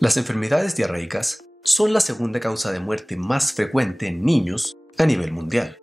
Las enfermedades diarreicas son la segunda causa de muerte más frecuente en niños a nivel mundial.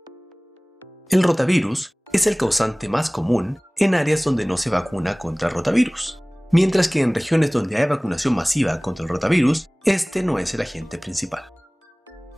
El rotavirus es el causante más común en áreas donde no se vacuna contra rotavirus, mientras que en regiones donde hay vacunación masiva contra el rotavirus, este no es el agente principal.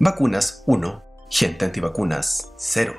Vacunas 1, gente antivacunas 0.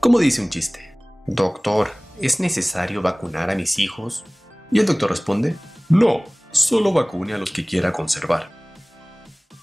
Como dice un chiste, Doctor, ¿es necesario vacunar a mis hijos? Y el doctor responde, No, solo vacune a los que quiera conservar.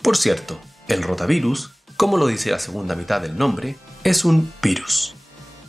Por cierto, el rotavirus, como lo dice la segunda mitad del nombre, es un virus.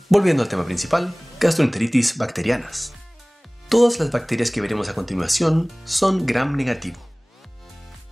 Volviendo al tema principal, gastroenteritis bacterianas. Todas las bacterias que veremos a continuación son gram negativo.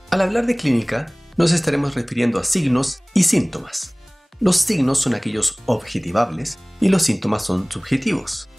Al hablar de clínica, nos estaremos refiriendo a signos y síntomas. Los signos son aquellos objetivables y los síntomas son subjetivos.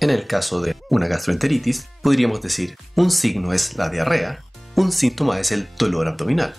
En el caso de una gastroenteritis, podríamos decir un signo es la diarrea, un síntoma es el dolor abdominal.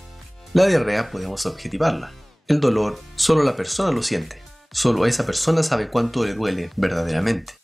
La diarrea podemos objetivarla. El dolor solo la persona lo siente, solo esa persona sabe cuánto le duele verdaderamente.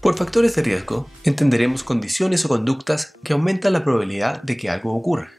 Por factores de riesgo, entenderemos condiciones o conductas que aumentan la probabilidad de que algo ocurra.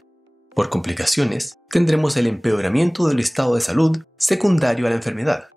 Por complicaciones, tendremos el empeoramiento del estado de salud secundario a la enfermedad.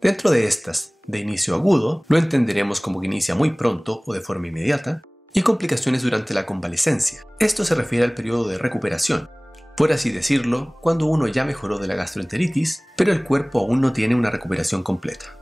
Dentro de estas, de inicio agudo, lo entenderemos como que inicia muy pronto o de forma inmediata, y complicaciones durante la convalecencia. Esto se refiere al periodo de recuperación, por así decirlo, cuando uno ya mejoró de la gastroenteritis, pero el cuerpo aún no tiene una recuperación completa.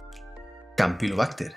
Campylobacter.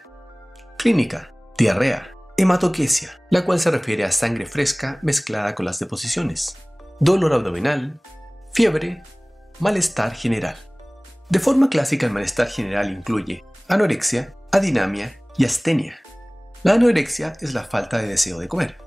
Clínica diarrea, hematoquesia, la cual se refiere a sangre fresca mezclada con las deposiciones, dolor abdominal, fiebre, malestar general. De forma clásica el malestar general incluye anorexia, adinamia y astenia. La anorexia es la falta de deseo de comer.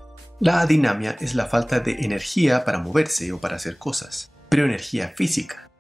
La adinamia es la falta de energía para moverse o para hacer cosas, pero energía física.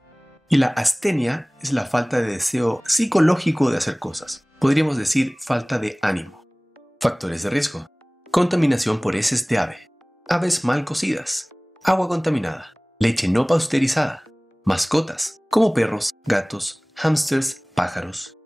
Y la astenia es la falta de deseo psicológico de hacer cosas. Podríamos decir falta de ánimo. Factores de riesgo. Contaminación por heces de ave. Aves mal cocidas. Agua contaminada. Leche no pasteurizada. Mascotas, como perros, gatos, hámsters, pájaros.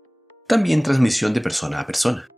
También transmisión de persona a persona.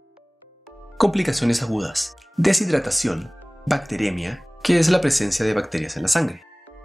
Complicaciones agudas. Deshidratación. Bacteremia, que es la presencia de bacterias en la sangre.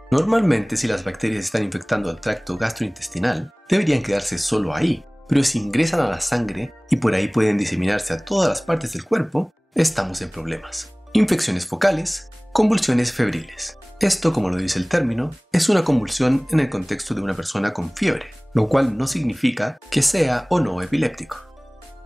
Normalmente si las bacterias están infectando al tracto gastrointestinal, deberían quedarse solo ahí, pero si ingresan a la sangre y por ahí pueden diseminarse a todas las partes del cuerpo, estamos en problemas. Infecciones focales, convulsiones febriles. Esto, como lo dice el término, es una convulsión en el contexto de una persona con fiebre, lo cual no significa que sea o no epiléptico.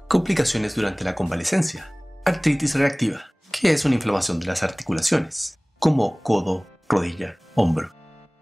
Complicaciones durante la convalecencia. Artritis reactiva, que es una inflamación de las articulaciones, como codo, rodilla, hombro.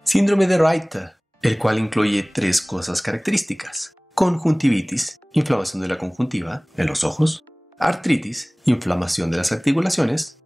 Síndrome de Reiter, el cual incluye tres cosas características conjuntivitis, inflamación de la conjuntiva en los ojos, artritis, inflamación de las articulaciones,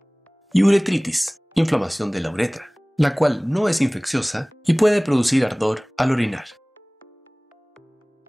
y uretritis, inflamación de la uretra, la cual no es infecciosa y puede producir ardor al orinar.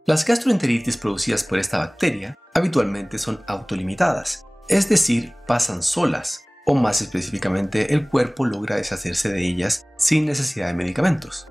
Las gastroenteritis producidas por esta bacteria habitualmente son autolimitadas, es decir, pasan solas, o más específicamente el cuerpo logra deshacerse de ellas sin necesidad de medicamentos.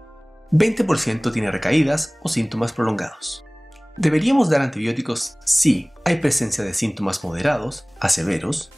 20% tiene recaídas o síntomas prolongados. ¿Deberíamos dar antibióticos si hay presencia de síntomas moderados a severos,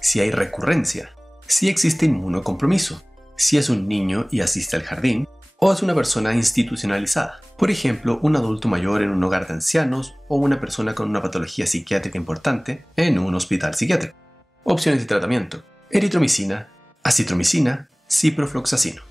si hay recurrencia, si existe inmunocompromiso, si es un niño y asiste al jardín, o es una persona institucionalizada, por ejemplo, un adulto mayor en un hogar de ancianos o una persona con una patología psiquiátrica importante en un hospital psiquiátrico. Opciones de tratamiento: eritromicina, acitromicina, ciprofloxacino.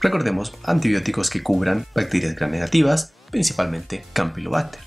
Recordemos antibióticos que cubran bacterias gram negativas, principalmente Campylobacter.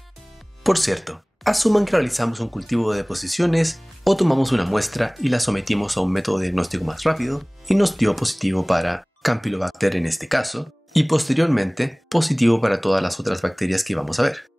Por cierto, asuman que realizamos un cultivo de deposiciones o tomamos una muestra y la sometimos a un método diagnóstico más rápido y nos dio positivo para Campylobacter en este caso y posteriormente positivo para todas las otras bacterias que vamos a ver.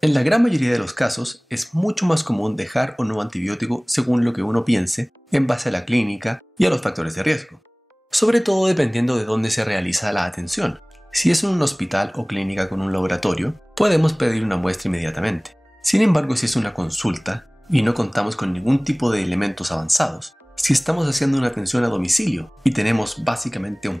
En la gran mayoría de los casos es mucho más común dejar o no antibiótico según lo que uno piense en base a la clínica y a los factores de riesgo, sobre todo dependiendo de dónde se realiza la atención. Si es en un hospital o clínica con un laboratorio, podemos pedir una muestra inmediatamente. Sin embargo, si es una consulta y no contamos con ningún tipo de elementos avanzados, si estamos haciendo una atención a domicilio y tenemos básicamente un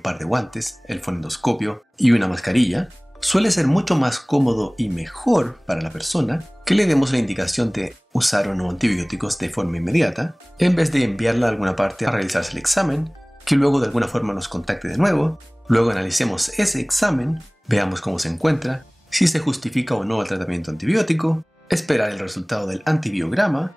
par de guantes, el fonendoscopio y una mascarilla, suele ser mucho más cómodo y mejor para la persona que le demos la indicación de usar o no antibióticos de forma inmediata, en vez de enviarla a alguna parte a realizarse el examen, que luego de alguna forma nos contacte de nuevo Luego analicemos ese examen, veamos cómo se encuentra, si se justifica o no el tratamiento antibiótico, esperar el resultado del antibiograma,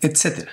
etc.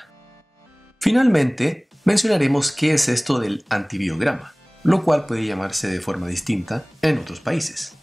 Finalmente, mencionaremos qué es esto del antibiograma, lo cual puede llamarse de forma distinta en otros países.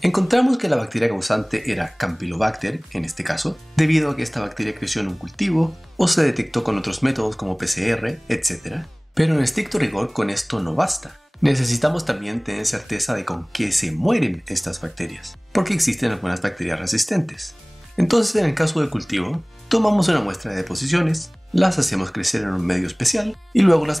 Encontramos que la bacteria causante era Campylobacter, en este caso, debido a que esta bacteria creció en un cultivo o se detectó con otros métodos como PCR, etc. Pero en estricto rigor con esto no basta. Necesitamos también tener certeza de con qué se mueren estas bacterias, porque existen algunas bacterias resistentes. Entonces, en el caso del cultivo, tomamos una muestra de deposiciones, las hacemos crecer en un medio especial y luego las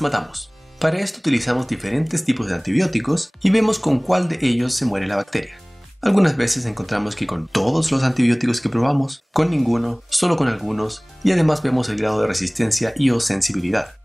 matamos. Para esto utilizamos diferentes tipos de antibióticos y vemos con cuál de ellos se muere la bacteria. Algunas veces encontramos que con todos los antibióticos que probamos, con ninguno, solo con algunos, y además vemos el grado de resistencia y o sensibilidad.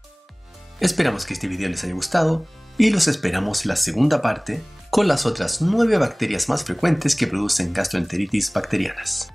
Esperamos que este video les haya gustado y los esperamos en la segunda parte con las otras 9 bacterias más frecuentes que producen gastroenteritis bacterianas.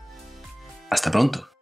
Hasta pronto.